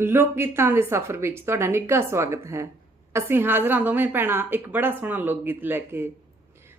ਲੋਕ ਗੀਤਾਂ ਦੇ ਸਫ਼ਰ ਵਿੱਚ ਤੁਹਾਡਾ ਨਿੱਘਾ ਸਵਾਗਤ ਹੈ। ਅਸੀਂ ਹਾਜ਼ਰਾਂ ਦੋਵੇਂ ਭੈਣਾਂ ਇੱਕ ਬੜਾ ਸੋਹਣਾ ਲੋਕ ਗੀਤ ਲੈ ਕੇ।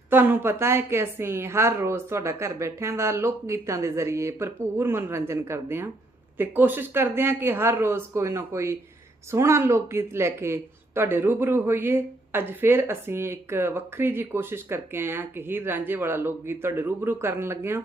ਤੁਹਾਨੂੰ ਪਤਾ ਹੈ ਕਿ ਅਸੀਂ ਹਰ ਰੋਜ਼ ਤੁਹਾਡਾ ਘਰ ਬੈਠਿਆਂ ਦਾ ਲੋਕ ਗੀਤਾਂ ਦੇ ਜ਼ਰੀਏ ਭਰਪੂਰ ਮਨੋਰੰਜਨ ਕਰਦੇ ਹਾਂ ਤੇ ਕੋਸ਼ਿਸ਼ ਕਰਦੇ ਹਾਂ ਕਿ ਹਰ ਰੋਜ਼ ਕੋਈ ਨਾ ਕੋਈ ਸੋਹਣਾ ਲੋਕ ਗੀਤ ਲੈ ਕੇ ਤੁਹਾਡੇ ਰੂਬਰੂ ਹੋਈਏ। ਅੱਜ ਫਿਰ ਅਸੀਂ ਇੱਕ ਵੱਖਰੀ ਜੀ ਕੋਸ਼ਿਸ਼ ਕਰਕੇ ਆਏ ਹਾਂ ਕਿ ਹੀਰ ਰਾਂਝੇ ਵਾਲਾ ਲੋਕ ਗੀਤ ਤੁਹਾਡੇ ਰੂਬਰੂ ਕਰਨ ਲੱਗੇ ਹਾਂ।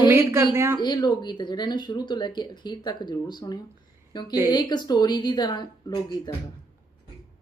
ਉਮੀਦ ਕਰਦੇ ਹਾਂ- ਇਹ ਲੋਕ ਗੀਤ ਜਿਹੜੇ ਨੇ ਸ਼ੁਰੂ ਤੋਂ ਲੈ ਕੇ ਅਖੀਰ ਤੱਕ ਜ਼ਰੂਰ ਸੁਣਿਓ। ਕਿਉਂਕਿ ਇਹ ਇੱਕ ਸਟੋਰੀ ਦੀ ਤਰ੍ਹਾਂ ਲੋਕ ਗੀਤ ਹੈਗਾ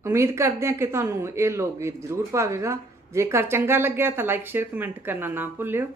ਉਮੀਦ ਕਰਦੇ ਹਾਂ ਕਿ ਤੁਹਾਨੂੰ ਇਹ ਲੋਕ ਗੀਤ ਜ਼ਰੂਰ ਭਾਵੇਗਾ। ਜੇਕਰ ਚੰਗਾ ਲੱਗਿਆ ਤਾਂ ਲਾਈਕ ਸ਼ੇਅਰ ਕਮੈਂਟ ਕਰਨਾ ਨਾ ਭੁੱਲਿਓ।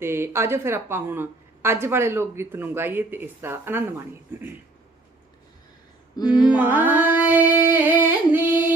ਤੇ ਆਜੋ ਫਿਰ ਆਪਾਂ ਹੁਣ ਅੱਜ ਵਾਲੇ ਲੋਕ ਗੀਤ ਨੂੰ ਗਾਈਏ ਤੇ ਇਸ ਦਾ ਆਨੰਦ ਮਾਣੀਏ। ਮਾਏ ਨੀ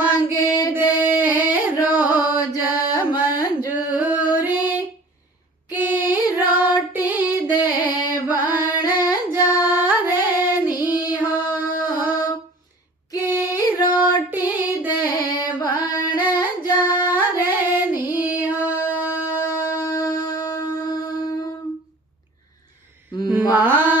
ਮਾਏ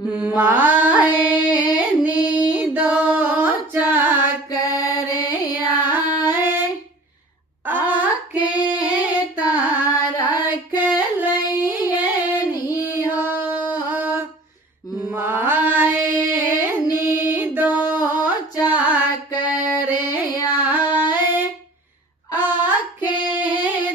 ਮਾਏ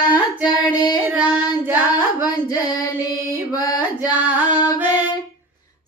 ਕੋਟੇ ਤਾਂ ਚੜੇ, ਰਾਂਝਾ ਬੰਜਲੀ ਵਜਾਵੇ।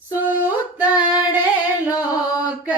ਸੂਤੜੇ ਲੋਕ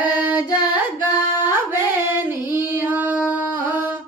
ਜਗਾਵੇ ਨੀ ਹੋ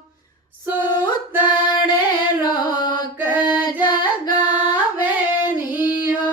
ਸੂਤੜੇ ਲੋਕ ਜਗਾਵੇ ਨੀ ਹੋ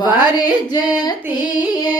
ਵਰਜਤੀਏ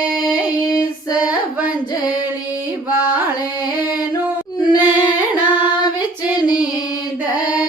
ਇਸ ਵੰਜਲੀ ਵਾਲੇ ਨੂੰ ਨੈਣਾ ਵਿੱਚ ਨੀਂਦ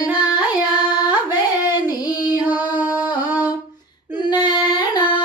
ਨਾ ਆਵੇ ਨੀ ਹੋ ਨੈਣਾ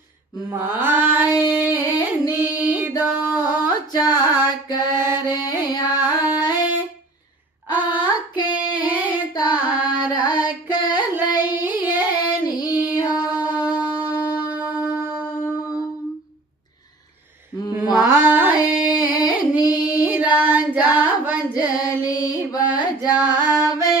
माए नीराजा वंजली बजावे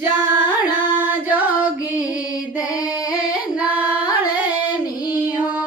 जाना जोगी दे नाले नी हो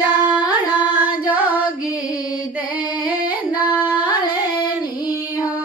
जाना जोगी दे नाले नी हो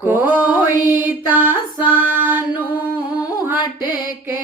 कोई ता सानू हट के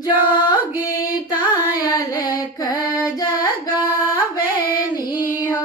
ਜੋਗੀ ਤਾਂ ਅਲਖ ਜਗਾਵੇ ਨੀ ਹੋ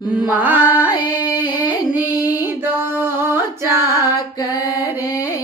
ਮਾਏ ਨੀ ਦੋ ਚਾਕਰ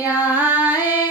ਆਏ,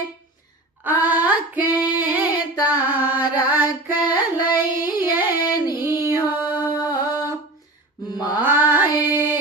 ਆਖੇ ਤਾਂ ਰੱਖ ਲਈਏ ਨੀ ਹੋ ਮਾਏ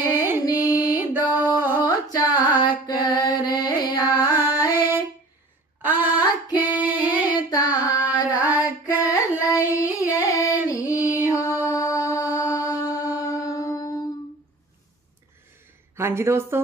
ਹਾਂਜੀ ਦੋਸਤੋ,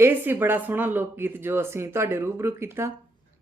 ਇਹ ਸੀ ਬੜਾ ਸੋਹਣਾ ਲੋਕ ਗੀਤ ਜੋ ਅਸੀਂ ਤੁਹਾਡੇ ਰੂਬਰੂ ਕੀਤਾ।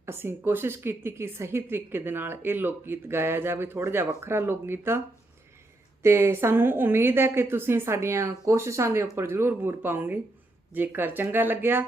ਅਸੀਂ ਕੋਸ਼ਿਸ਼ ਕੀਤੀ ਕਿ ਸਹੀ ਤਰੀਕੇ ਦੇ ਨਾਲ ਇਹ ਲੋਕ ਗੀਤ ਗਾਇਆ ਜਾਵੇ ਥੋੜਾ ਜਿਹਾ ਵੱਖਰਾ ਲੋਕ ਗੀਤ ਆ। ਤੇ ਸਾਨੂੰ ਉਮੀਦ ਹੈ ਕਿ ਤੁਸੀਂ ਸਾਡੀਆਂ ਕੋਸ਼ਿਸ਼ਾਂ ਦੇ ਉੱਪਰ ਜ਼ਰੂਰ ਬੂਰ ਪਾਓਗੇ। ਜੇਕਰ ਚੰਗਾ ਲੱਗਿਆ,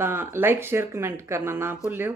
ਤਾਂ ਲਾਈਕ, ਸ਼ੇਅਰ, ਕਮੈਂਟ ਕਰਨਾ ਨਾ ਭੁੱਲਿਓ।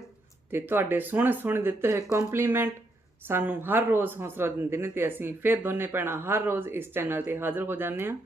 ਤੇ ਤੁਹਾਡੇ ਸੋਹਣੇ ਸੋਹਣੇ ਦਿੱਤੇ ਹੋਏ ਕੰਪਲੀਮੈਂਟ ਸਾਨੂੰ ਹਰ ਰੋਜ਼ ਹੌਸਲਾ ਦਿੰਦੇ ਨੇ ਤੇ ਅਸੀਂ ਫਿਰ ਦੋਨੇ ਭੈਣਾਂ ਹਰ ਰੋਜ਼ ਇਸ ਚੈਨਲ ਤੇ ਹਾਜ਼ਰ ਹੋ ਜਾਂਦੇ ਹਾਂ।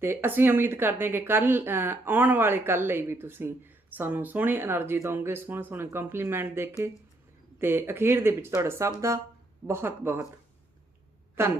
ਤੇ ਅਸੀਂ ਉਮੀਦ ਕਰਦੇ ਹਾਂ ਕਿ ਕੱਲ ਆਉਣ ਵਾਲੇ ਕੱਲ ਲਈ ਵੀ ਤੁਸੀਂ ਸਾਨੂੰ ਸੋਹਣੀ એનર્ਜੀ ਦਿਓਗੇ ਸੋਹਣੇ ਸੋਹਣੇ ਕੰਪਲੀਮੈਂਟ ਦੇ ਕੇ ਤੇ ਅਖੀਰ ਦੇ ਵਿੱਚ ਤੁਹਾਡਾ ਸਭ ਦਾ ਬਹੁਤ ਬਹੁਤ ਧੰਨਵਾਦ।